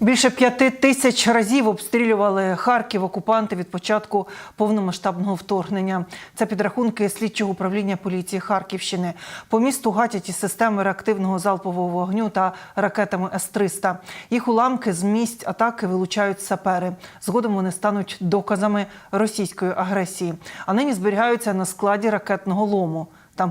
Більше п'яти тисяч разів обстрілювали Харків окупанти від початку повномасштабного вторгнення. Це підрахунки слідчого управління поліції Харківщини. По місту гатять із системи реактивного залпового вогню та ракетами С-300. Їх уламки з місць атаки вилучають сапери. Згодом вони стануть доказами російської агресії. А нині зберігаються на складі ракетного лому. Там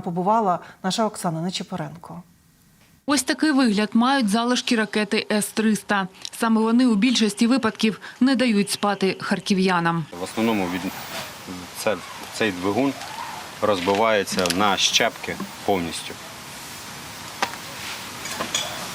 побувала наша Оксана Нечипоренко. Ось такий вигляд мають залишки ракети С-300. Саме вони у більшості випадків не дають спати харків'янам. В основному цей двигун розбивається на щепки повністю.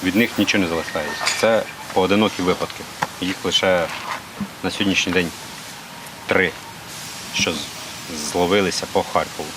Від них нічого не залишається. Це поодинокі випадки. Їх лише на сьогоднішній день три, що зловилися по Харкову.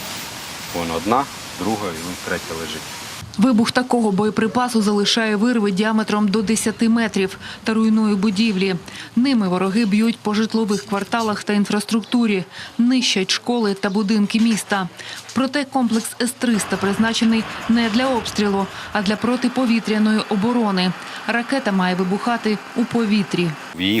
Вон одна, друга і третя лежить. Вибух такого боєприпасу залишає вирви діаметром до 10 метрів та руйнує будівлі. Ними вороги б'ють по житлових кварталах та інфраструктурі, нищать школи та будинки міста. Проте комплекс С-300 призначений не для обстрілу, а для протиповітряної оборони. Ракета має вибухати у повітрі. В її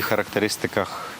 характеристиках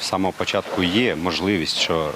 з самого початку є можливість, що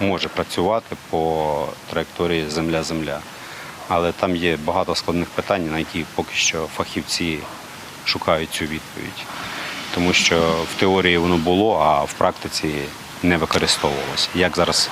може працювати по траєкторії Земля-Земля. Але там є багато складних питань, на які поки що фахівці шукають цю відповідь. Тому що в теорії воно було, а в практиці не використовувалося. Як зараз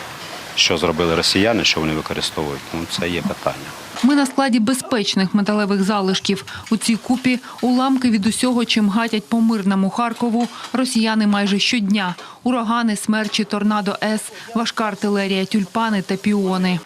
що зробили росіяни, що вони використовують, ну це є питання. Ми на складі безпечних металевих залишків. У цій купі уламки від усього, чим гатять по мирному Харкову, росіяни майже щодня. Урагани, смерчі, торнадо С, важка артилерія, тюльпани та піони.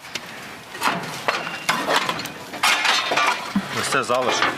Ось це залишок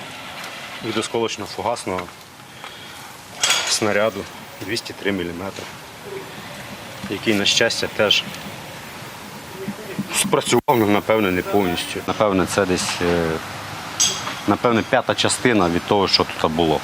від осколочно фугасного снаряду 203 мм, який, на щастя, теж спрацював, ну, напевне, не повністю. Напевне, це десь е, напевне, п'ята частина від того, що тут було.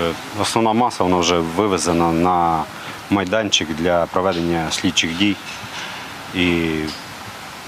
Е, Основна маса вона вже вивезена на майданчик для проведення слідчих дій. І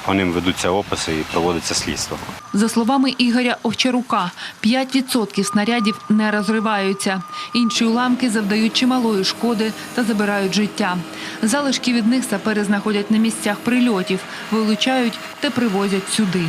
по ним ведуться описи і проводиться слідство. За словами Ігоря Овчарука, 5% снарядів не розриваються. Інші уламки завдають чималої шкоди та забирають життя. Залишки від них сапери знаходять на місцях прильотів, вилучають та привозять сюди.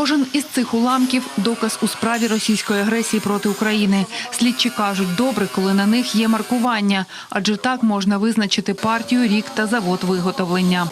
Кожен із цих уламків – доказ у справі російської агресії проти України. Слідчі кажуть, добре, коли на них є маркування, адже так можна визначити партію, рік та завод виготовлення.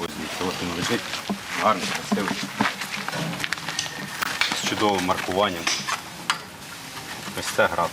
Гарний, красивий. З чудовим маркуванням. Ось це град.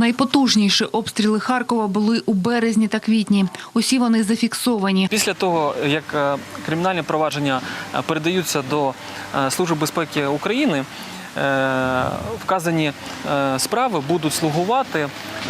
Найпотужніші обстріли Харкова були у березні та квітні. Усі вони зафіксовані. Після того, як е, кримінальні провадження е, передаються до е, Служби безпеки України, вказані справи будуть слугувати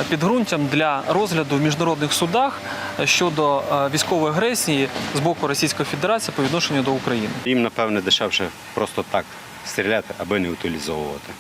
підґрунтям для розгляду в міжнародних судах щодо військової агресії з боку Російської Федерації по відношенню до України. Їм, напевне, дешевше просто так стріляти, аби не утилізовувати.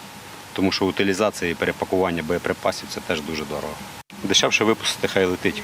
Тому що утилізація і перепакування боєприпасів це теж дуже дорого. Дешевше випустити, хай летить.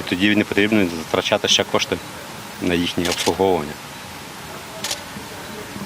І тоді не потрібно затрачати ще кошти на їхнє обслуговування.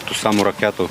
Ту саму ракету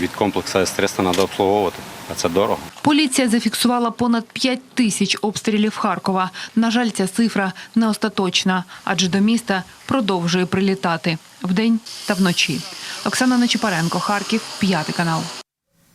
від комплексу С-300 треба обслуговувати, а це дорого. Поліція зафіксувала понад 5 тисяч обстрілів Харкова. На жаль, ця цифра не остаточна, адже до міста продовжує прилітати вдень та вночі. Оксана Нечипаренко, Харків, п'ятий канал.